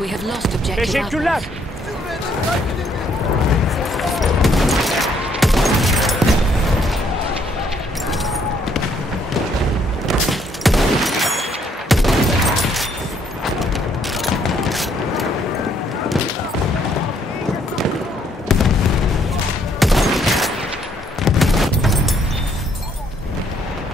We have lost objective Teşekkürler. apples.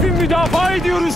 Hedefi müdafaa ediyoruz.